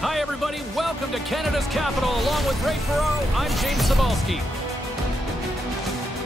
Hi, everybody. Welcome to Canada's capital. Along with Ray Ferraro, I'm James Cybulski.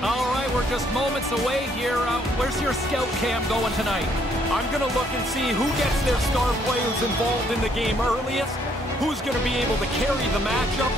All right, we're just moments away here. Uh, where's your scout cam going tonight? I'm going to look and see who gets their star players involved in the game earliest, who's going to be able to carry the matchup,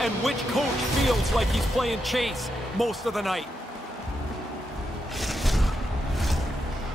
and which coach feels like he's playing chase most of the night.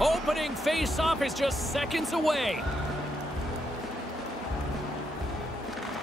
Opening face-off is just seconds away.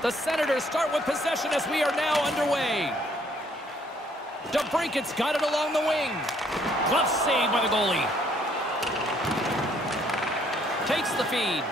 The Senators start with possession as we are now underway. DeBrincat's got it along the wing. Glove save by the goalie. Takes the feed.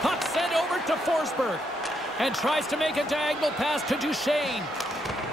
Puck sent over to Forsberg. And tries to make a diagonal pass to Duchene.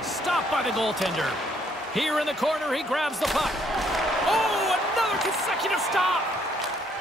Stopped by the goaltender. Here in the corner, he grabs the puck. Oh, another consecutive stop.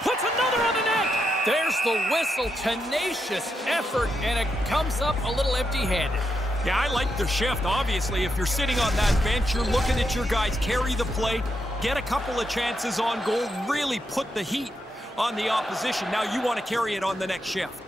Puts another on the net. There's the whistle. Tenacious effort, and it comes up a little empty-handed. Yeah, I like the shift. Obviously, if you're sitting on that bench, you're looking at your guys carry the play, get a couple of chances on goal, really put the heat on the opposition. Now you want to carry it on the next shift.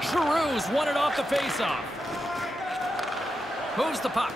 Giroux's won it off the faceoff. Moves the puck.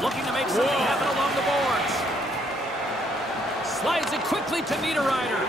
Looking to make something Whoa. happen along the boards. Slides it quickly to Niederreiter.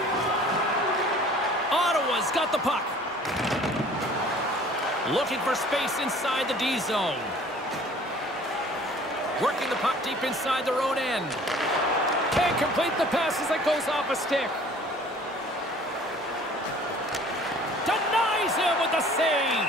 Ottawa's got the puck. Looking for space inside the D zone. Working the puck deep inside their own end. Can't complete the pass as it goes off a stick. Denies him with the save.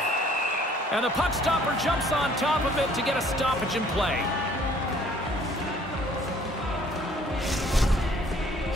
And the puck stopper jumps on top of it to get a stoppage in play.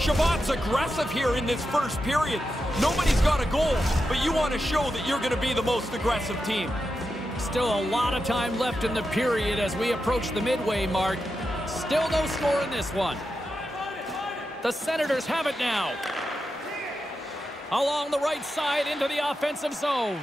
Chabot's aggressive here in this first period. Nobody's got a goal, but you want to show that you're going to be the most aggressive team. Still a lot of time left in the period as we approach the midway mark. Still no score in this one. The Senators have it now. Along the right side into the offensive zone.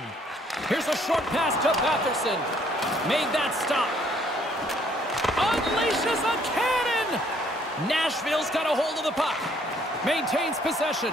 Here's a short pass to Batherson. Made that stop. Unleashes a cannon! Nashville's got a hold of the puck. Maintains possession.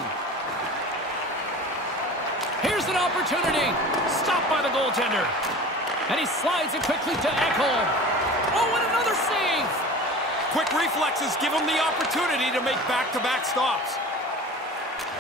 Here's an opportunity. Stopped by the goaltender. And he slides it quickly to Ekholm. Oh, and another save! Quick reflexes give him the opportunity to make back-to-back -back stops.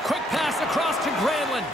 Quick pass across to Granlund.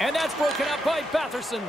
And that's broken up by Batherson.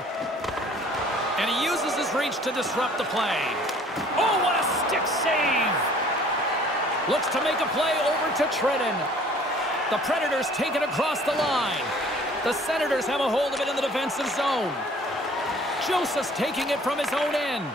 And he uses his reach to disrupt the play. Oh, what a stick save! Looks to make a play over to Trenin. The Predators take it across the line. The Senators have a hold of it in the defensive zone. Joseph's taking it from his own end.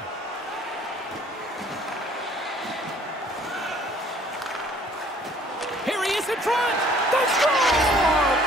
Here he is in front. They score!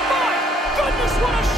My goodness, what a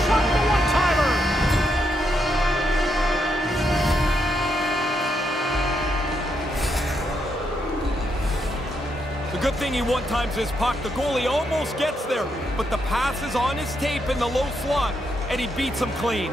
good thing he one-times his puck. The goalie almost gets there, but the pass is on his tape in the low slot, and he beats him clean.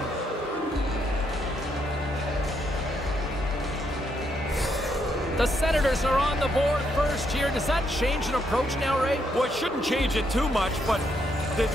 The Senators are on the board first here. Does that change an approach now, Ray? Well, it shouldn't change it too much, but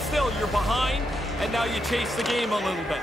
still, you're behind, and now you chase the game a little bit.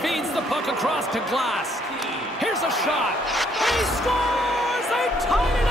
Feeds the puck across to Glass. Here's a shot. He scores! They tied it up!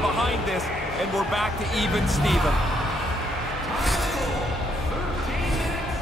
Behind this, and we're back to even Steven.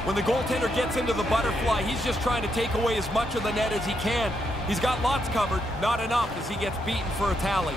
When the goaltender gets into the butterfly, he's just trying to take away as much of the net as he can. He's got lots covered, not enough as he gets beaten for a tally.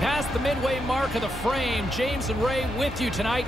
Past the midway mark of the frame. James and Ray with you tonight.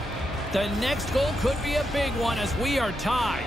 The next goal could be a big one as we are tied.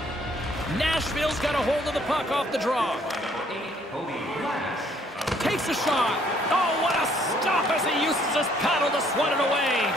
Nashville's got a hold of the puck off the draw. Takes a shot. Oh, what a stop as he uses his paddle to swat it away.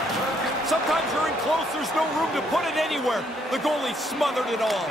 Sometimes you're in close, there's no room to put it anywhere. The goalie smothered it all.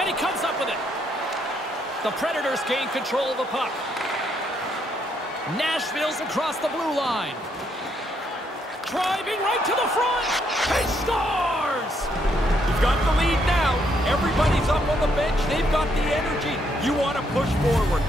And he comes up with it. The Predators gain control of the puck. Nashville's across the blue line driving right to the front. He scores! He's got the lead now. Everybody's up on the bench. They've got the energy. You want to push forward.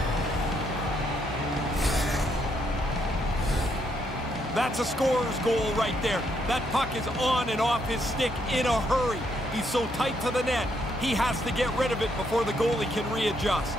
That's a scorer's goal right there. That puck is on and off his stick in a hurry. He's so tight to the net, he has to get rid of it before the goalie can readjust.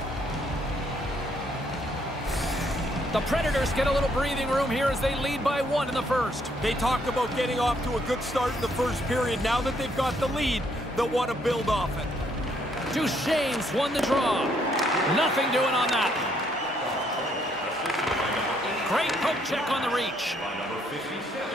The Predators get a little breathing room here as they lead by one in the first. They talked about getting off to a good start in the first period. Now that they've got the lead, they'll want to build off it. Duchene's won the draw. Nothing doing on that. Great poke check on the reach.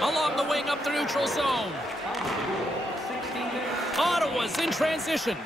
Along the wing up the neutral zone. Ottawa's in transition.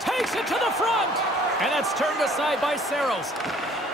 Takes it to the front. And that's turned aside by Saros.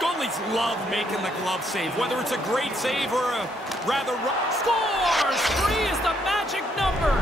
Goalies love making the glove save, whether it's a great save or a rather... Scores! Three is the magic number.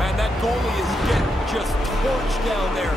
Man, that goalie is getting just torched down there.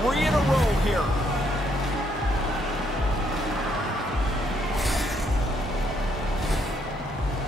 Three in a row here.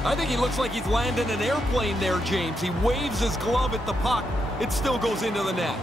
I think he looks like he's landing an airplane there, James. He waves his glove at the puck. It still goes into the net.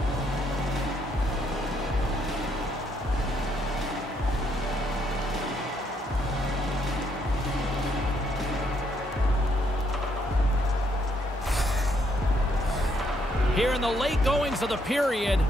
The late goings of the period,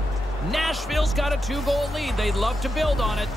Nashville's got a two-goal lead. They'd love to build on it.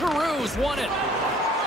Giroux's won it.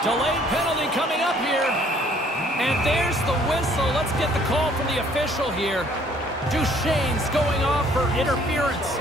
Delayed penalty coming up here. And there's the whistle. Let's get the call from the official here. Duchene's going off for interference.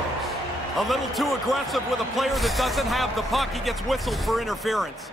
A little too aggressive with a player that doesn't have the puck. He gets whistled for interference.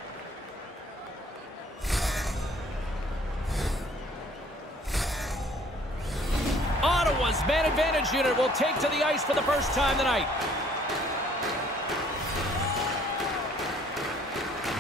Ottawa's man advantage unit will take to the ice for the first time tonight.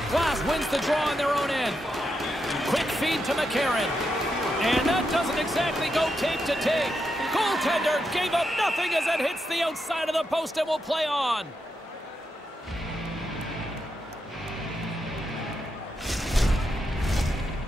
Glass wins the draw on their own end. Quick feed to McCarron. And that doesn't exactly go tape to tape. Goaltender gave up nothing as it hits the outside of the post and will play on.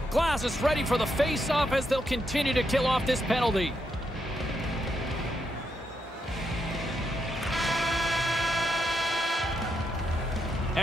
Glass is ready for the face-off as they'll continue to kill off this penalty.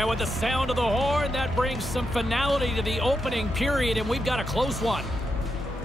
And with the sound of the horn, that brings some finality to the opening period, and we've got a close one.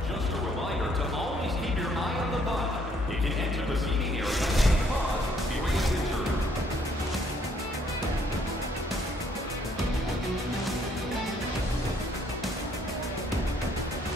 Just a reminder to always keep your eye on the puck. It can enter the seating area and cause serious injury.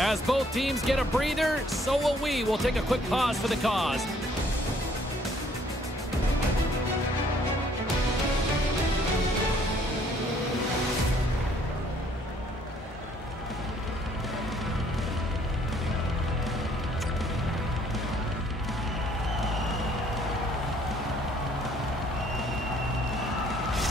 As both teams get a breather, so will we. We'll take a quick pause for the cause.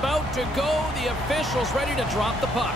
About to go. The officials ready to drop the puck.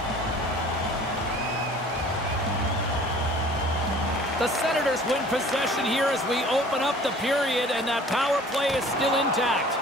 The Senators win possession here as we open up the period, and that power play is still intact.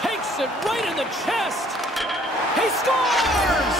Takes it right in the chest. He scores!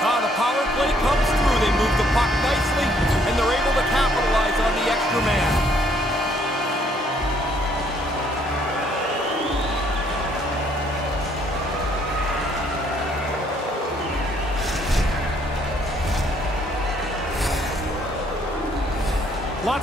Ah, the power play comes through. They move the puck nicely, and they're able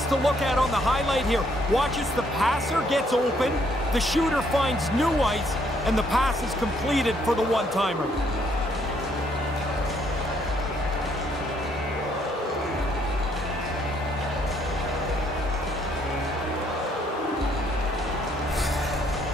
Lots to look at on the highlight here. Watch as the passer gets open, the shooter finds new ice, and the pass is completed for the one-timer.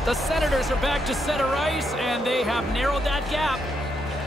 The Senators are back to center ice, and they have narrowed that gap.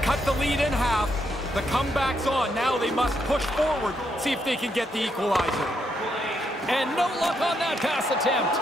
Cut the lead in half. The comeback's on. Now they must push forward, see if they can get the equalizer. And no luck on that pass attempt.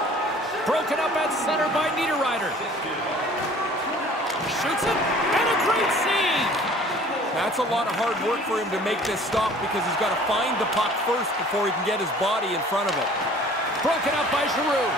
Broken up at center by Niederreiter. Shoots it, and a great save. That's a lot of hard work for him to make this stop because he's got to find the puck first before he can get his body in front of it. Broken up by Giroux.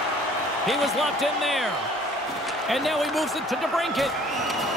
He was locked in there. And now he moves it to DeBrincat.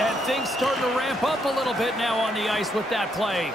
And things starting to ramp up a little bit now on the ice with that play.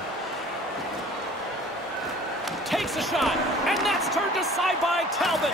Takes a shot, and that's turned aside by Talbot.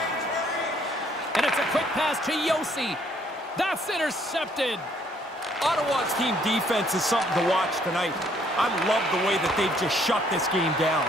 And it's a quick pass to Josi. That's intercepted. Ottawa's team defense is something to watch tonight. I love the way that they've just shut this game down.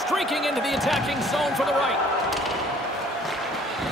Streaking into the attacking zone for the right.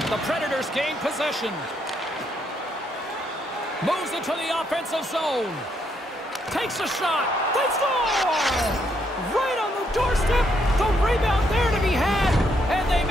The Predators gain possession. Moves into the offensive zone. Takes a shot. They score!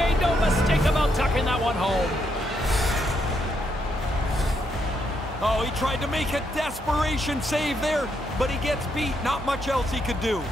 Made no mistake about tucking that one home. Oh, he tried to make a desperation save there, but he gets beat. Not much else he could do.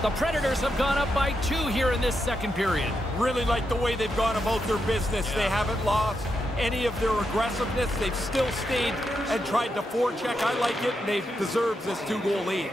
The Predators have gone up by two here in this second period. Really like the way they've gone about their business. Yeah. They haven't lost any of their aggressiveness. They've still stayed and tried to forecheck. I like it, and they deserve this two-goal lead.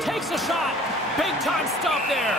Takes a shot. Big time stop there.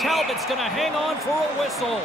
Talbot's going to hang on for a whistle.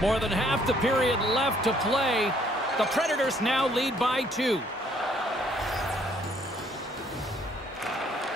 More than half the period left to play. The Predators now lead by two.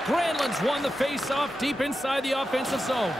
Granlund's won the face-off deep inside the offensive zone.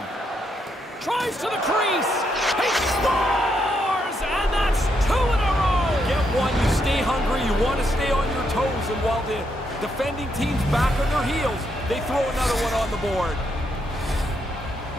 Tries to the crease. He scores! And that's two in a row! Get one, you stay hungry, you want to stay on your toes, and while the defending team's back on their heels, they throw another one on the board.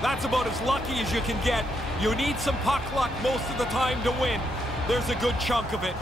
That's about as lucky as you can get. You need some puck luck most of the time to win. There's a good chunk of it.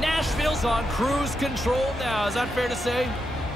Nashville's on cruise control now. Is that fair to say?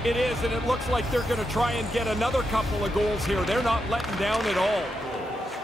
It is, and it looks like they're going to try and get another couple of goals here. They're not letting down at all.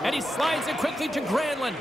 And he slides it quickly to Granlund.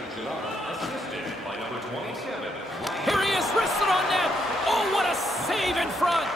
Here he is, wristed on net. Oh, what a save in front.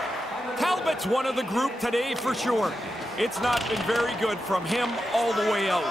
Talbot's one of the group today for sure. It's not been very good from him all the way out.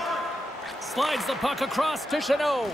Slides the puck across to Chabot.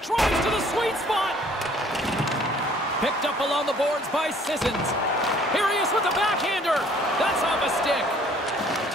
Drives to the sweet spot. Picked up along the boards by Sissons. Here he is with the backhander. That's off a stick.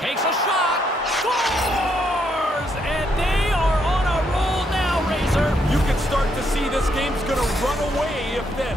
Takes a shot. Scores! And they are on a roll now, Razor. You can start to see this game's going to run away if the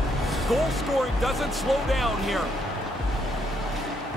goal scoring doesn't slow down here.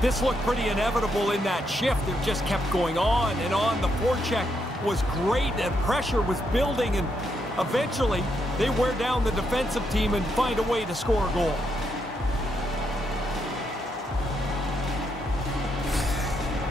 This looked pretty inevitable in that shift. It just kept going on and on. The forecheck was great and pressure was building and Eventually, they wear down the defensive team and find a way to score a goal.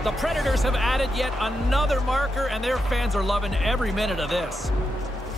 The Predators have added yet another marker, and their fans are loving every minute of this.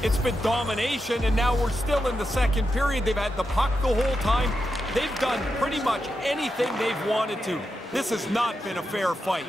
It's been domination, and now we're still in the second period. They've had the puck the whole time. They've done pretty much anything they've wanted to. This has not been a fair fight.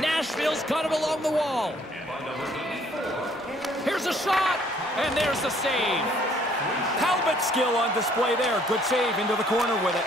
Nashville's got it along the wall. Here's a shot. And there's the save. Talbot's skill on display there. Good save into the corner with it.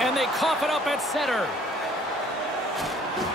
And they cough it up at center.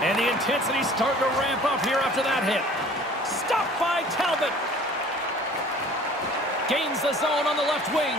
And the intensity's starting to ramp up here after that hit. Stopped by Talbot. Gains the zone on the left wing.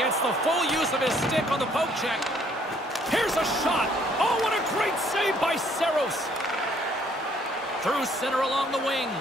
Gets the full use of his stick on the poke check. Here's a shot. Oh, what a great save by Saros. Through center along the wing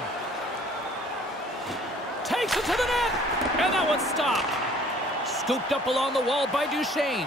takes it to the net, and that one stopped. Scooped up along the wall by Duchene.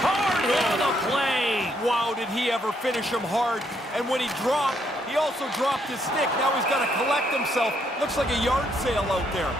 Hard on the play. Wow, did he ever finish him hard. And when he dropped, he also dropped his stick. Now he's got to collect himself. Looks like a yard sale out there.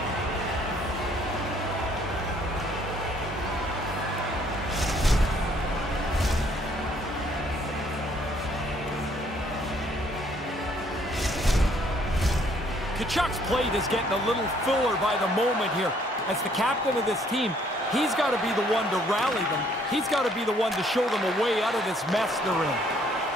Plate is getting a little fuller by the moment here. As the captain of this team, he's got to be the one to rally them. He's got to be the one to show them a way out of this mess they're in.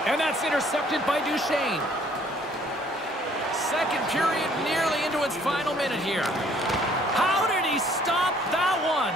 And that's intercepted by Duchene. Second period nearly into its final minute here. How did he stop that one?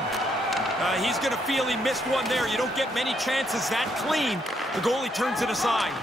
Uh, he's going to feel he missed one there. You don't get many chances that clean. The goalie turns it aside.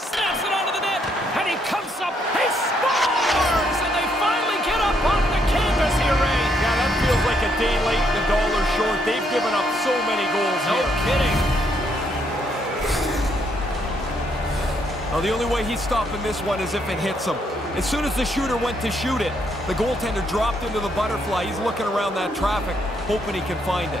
Now, the only way he's stopping this one is if it hits him. As soon as the shooter went to shoot it, the goaltender dropped into the butterfly. He's looking around that traffic, hoping he can find it.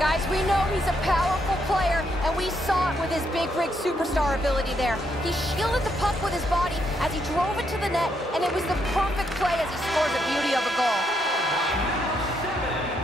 Guys, we know he's a powerful player, and we saw it with his big rig superstar ability there. He shielded the puck with his body as he drove it to the net, and it was the perfect play as he scores the beauty of a goal.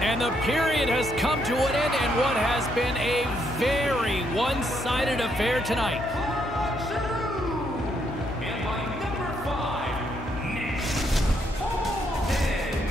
And the period has come to an end in what has been a very one-sided affair tonight. And by number five, Nick Holden.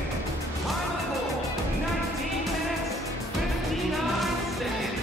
Time of goal, 19 minutes, 59 seconds.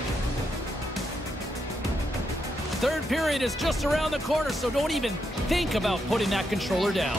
Third period is just around the corner, so don't even think about putting that controller down.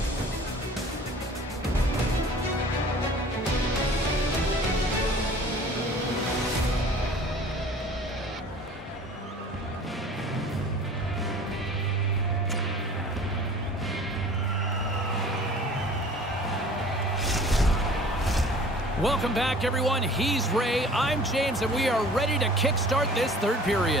Back, everyone. He's Ray, I'm James, and we are ready to kickstart this third period.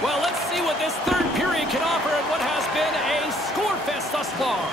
Well, let's see what this third period can offer and what has been a score fest thus far.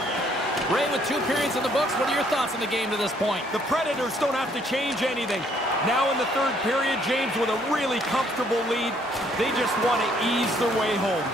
Ray, with two periods in the books, what are your thoughts on the game to this point? The Predators don't have to change anything. Now in the third period, James with a really comfortable lead. They just want to ease their way home.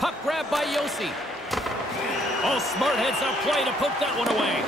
Puck grab by Josi. Oh, smart heads up play to poke that one away.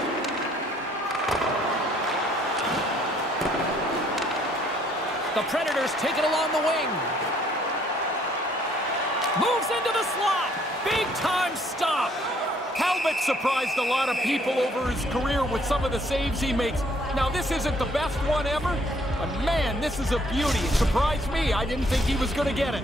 The Predators take it along the wing. Moves into the slot. Big time stop. Talbot surprised a lot of people over his career with some of the saves he makes. Now, this isn't the best one ever, but man, this is a beauty. It surprised me. I didn't think he was going to get it.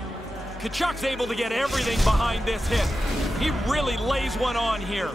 Tkachuk's able to get everything behind this hit. He really lays one on here.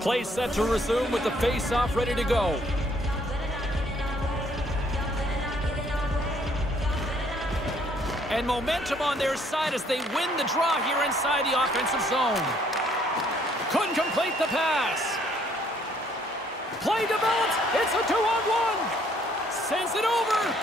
Play set to resume with the face-off ready to go. And momentum on their side as they win the draw here inside the offensive zone. Couldn't complete the pass. Play develops. It's a two-on-one. Sends it over.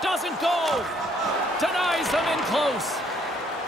Doesn't go. Denies them in close.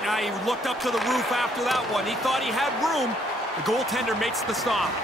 Yeah, he looked up to the roof after that one. He thought he had room. The goaltender makes the stop.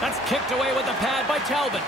That's kicked away with the pad by Talbot.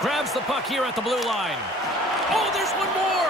Grabs the puck here at the blue line. Oh, there's one more.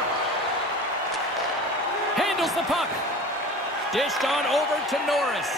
Handles the puck. Dished on over to Norris.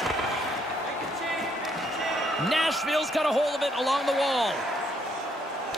Nashville's got a hold of it along the wall.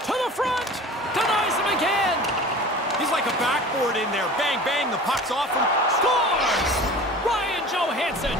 To the front. Denies him again. He's like a backboard in there. Bang, bang, the puck's off him. Scores! Johansen.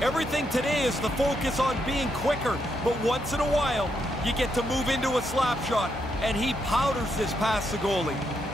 Everything today is the focus on being quicker, but once in a while, you get to move into a slap shot, and he powders this past the goalie.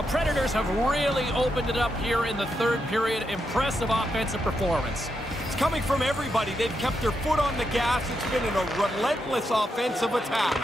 The Predators have really opened it up here in the third period. Impressive offensive performance. It's coming from everybody. They've kept their foot on the gas. It's been a relentless offensive attack.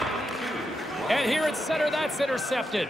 And here at center, that's intercepted.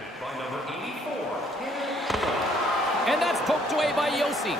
And that's poked away by Josi.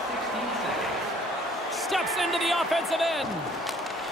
Steps into the offensive end.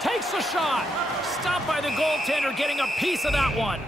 Takes a shot. Stopped by the goaltender getting a piece of that one.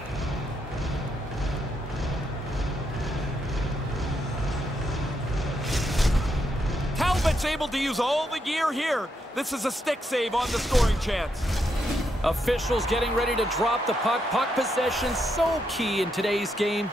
Talbot's able to use all the gear here. This is a stick save on the scoring chance. Officials getting ready to drop the puck. Puck possession so key in today's game.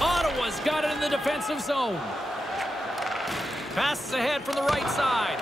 Ottawa's got it in the defensive zone. Passes ahead from the right side.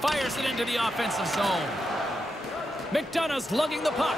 Fires it into the offensive zone. McDonagh's lugging the puck.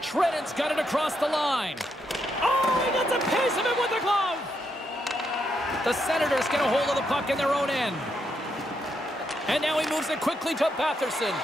Trenin's got it across the line. Gets a piece of it with the glove. The Senators get a hold of the puck in their own end. And now he moves it quickly to Batherson.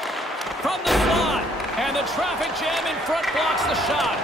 From the slot. And the traffic jam in front blocks the shot.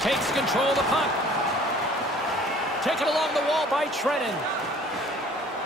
Takes control of the puck. Taken along the wall by Trenin.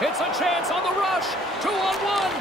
It's a chance on the rush. Two on one.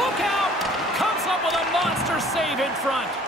Look out! Comes up with a monster save in front.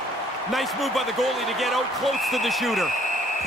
Nice move by the goalie to get out close to the shooter.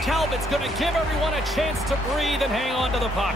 Talbot's going to give everyone a chance to breathe and hang on to the puck.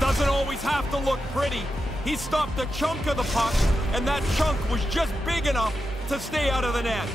Doesn't always have to look pretty. He stopped a chunk of the puck, and that chunk was just big enough to stay out of the net.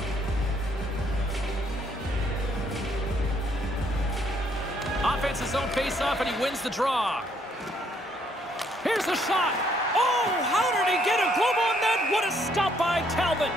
Offense's zone face-off, and he wins the draw. Here's the shot. Oh, how did he get a glove on? What a stop by Talbot.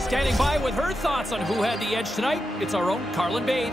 Standing by with her thoughts on who had the edge tonight, it's our own Carlin Bathe.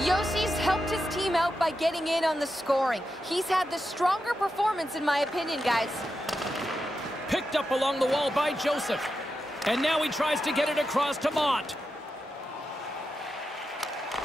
Josi's helped his team out by getting in on the scoring. He's had the stronger performance, in my opinion, guys. Picked up along the wall by Joseph. And now he tries to get it across to Mont.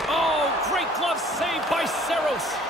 Oh, great glove save by Saros.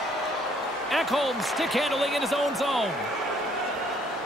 Ekholm stick handling in his own zone.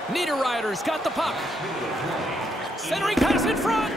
Niederreiter's got the puck. Centering pass in front.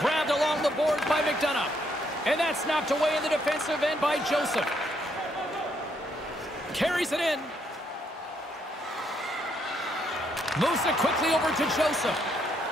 Grabbed along the boards by McDonagh. And that's knocked away in the defensive end by Joseph. Carries it in. Moves it quickly over to Joseph.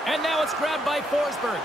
And now it's grabbed by Forsberg.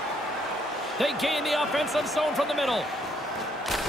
They gain the offensive zone from the middle.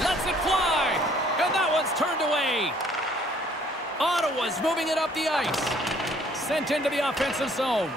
Lets it fly. And that one's turned away. Ottawa's moving it up the ice. Sent into the offensive zone.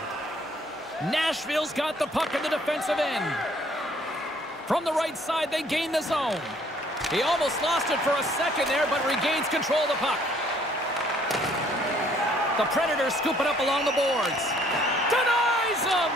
Nashville's got the puck in the defensive end. From the right side, they gain the zone. He almost lost it for a second there, but regains control of the puck. The Predators scoop it up along the boards. Denies him!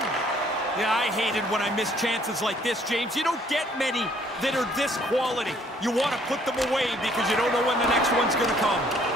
Yeah, I hated when I miss chances like this, James. You don't get many that are this quality. You want to put them away because you don't know when the next one's going to come.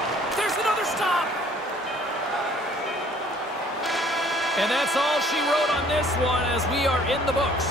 And that's all she wrote on this one as we are in the books.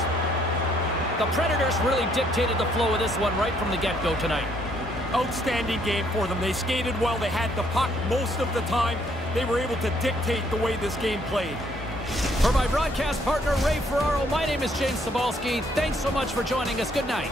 The Predators really dictated the flow of this one right from the get-go tonight. Outstanding game for them. They skated well. They had the puck most of the time. They were able to dictate the way this game played. For my broadcast partner, Ray Ferraro, my name is James Cybulski. Thanks so much for joining us. Good night.